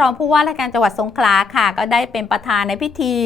รองผู้ว่าราชการจังหวัดสงขลาค่ะ ก็ได้เป็นประธานในพิธี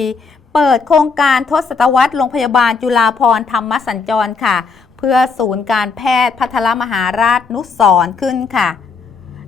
เปิดโครงการทศวรรษโรงพยาบาลจุฬาภรธรรมสัญจรค่ะ เพื่อศูนย์การแพทย์พัทรมหาราชนุสรขึ้นค่ะ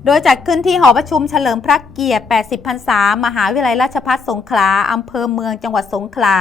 โดยจัดขึ้นที่หอประชุมเฉลิมพระเกียรติ 80 พรรษา มหาวิทยาลัยราชภัฏสงขลาอำเภอเมืองจังหวัดสงขลา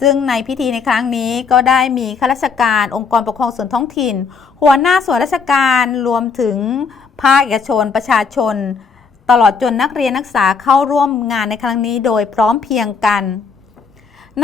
ซึ่งในพิธีในครั้งนี้ก็ได้มีข้าราชการองค์กรปกครองส่วนท้องถิ่น หัวหน้าส่วนราชการรวมถึงภาคเอกชนประชาชน ตลอดจนนักเรียนนักศึกษาเข้าร่วมงานในครั้งนี้โดยพร้อมเพียงกัน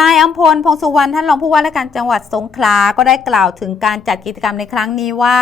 นายอัมพลพงสุวรรณท่านรองผู้ว่าราชการจังหวัดสงขลาก็ได้กล่าวถึงการจัดกิจกรรมในครั้งนี้ว่า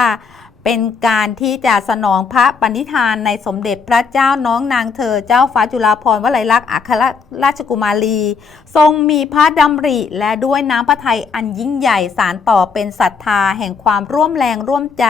เป็นการที่จะสนองพระปณิธานในสมเด็จพระเจ้าน้องนางเธอเจ้าฟ้าจุฬาภรณ์วลัยลักษณ์อัครราชกุมารี ทรงมีพระดำริและด้วยน้ำพระทัยอันยิ่งใหญ่สารต่อเป็นศรัทธาแห่งความร่วมแรงร่วมใจ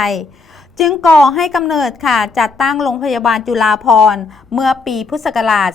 จึงก่อให้กำเนิดค่ะจัดตั้งโรงพยาบาลจุฬาภรณ์เมื่อปีพุทธศักราช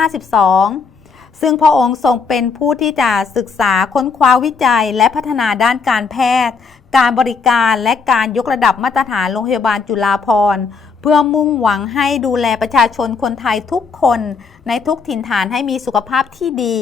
2552 ซึ่งพระองค์ทรงเป็นผู้ที่จะศึกษาค้นคว้าวิจัย และพัฒนาด้านการแพทย์ การบริการและการยกระดับมาตรฐานโรงพยาบาลจุฬาภรณ์เพื่อมุ่งหวังให้ดูแลประชาชนคนไทยทุกคน ในทุกถิ่นฐานให้มีสุขภาพที่ดี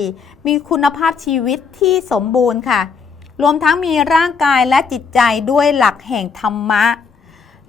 มีคุณภาพชีวิตที่สมบูรณ์ค่ะ รวมทั้งมีร่างกายและจิตใจด้วยหลักแห่งธรรมะ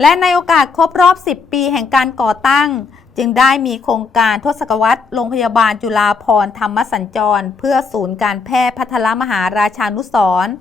และในโอกาสครบรอบ 10 ปีแห่งการก่อตั้ง จึงได้มีโครงการทศกวรรษโรงพยาบาลจุฬาภรธรรมสัญจร เพื่อศูนย์การแพทย์พัทรมหาราชานุสรณ์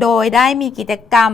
โดยได้มีกิจกรรม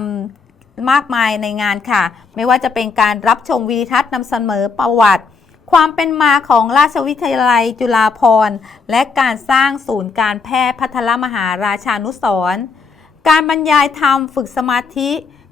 มากมายในงานค่ะ ไม่ว่าจะเป็นการรับชมวีทัศน์นำเสนอประวัติ ความเป็นมาของราชวิทยาลัยจุฬาภรณ์ และการสร้างศูนย์การแพทย์พัทรมหาราชานุสรณ์การบรรยายธรรมฝึกสมาธิ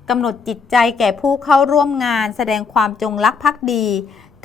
กำหนดจิตใจแก่ผู้เข้าร่วมงาน แสดงความจงรักภักดี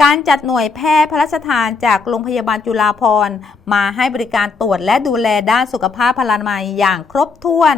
การจัดหน่วยแพทย์พระราชทานจากโรงพยาบาลจุฬาภรณ์มาให้บริการตรวจและดูแลด้านสุขภาพพลานามัยอย่างครบถ้วน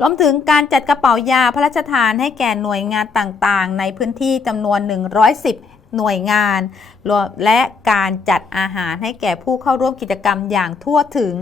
รวมถึงการจัดกระเป๋ายาพระราชทานให้แก่หน่วยงานต่างๆ ในพื้นที่จำนวน 110 หน่วยงาน และการจัดอาหารให้แก่ผู้เข้าร่วมกิจกรรมอย่างทั่วถึง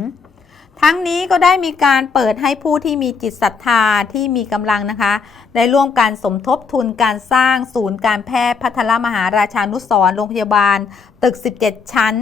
ทั้งนี้ก็ได้มีการเปิดให้ผู้ที่มีจิตศรัทธาที่มีกำลังนะคะ ได้ร่วมการสมทบทุนการสร้างศูนย์การแพทย์พัทรมหาราชานุสรณ์โรงพยาบาล ตึก 17 ชั้น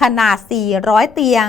ขนาด 400 เตียง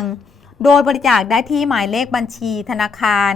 โดยบริจาคได้ที่หมายเลขบัญชีธนาคาร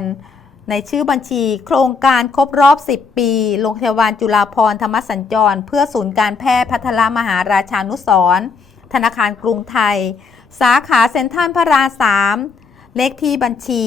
ในชื่อบัญชีโครงการครบรอบ 10 ปีโรงพยาบาลจุฬาภรธรรมสัญจร เพื่อศูนย์การแพทย์พัทรมหาราชานุสรณ์ธนาคารกรุงไทย สาขาเซ็นทรัลพระราม3 เลขที่บัญชี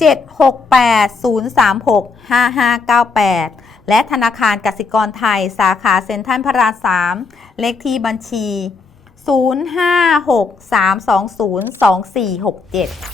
768-036-5598 และธนาคารกสิกรไทย สาขาเซ็นทรัลพระราม3เลขที่บัญชี 056-320-2467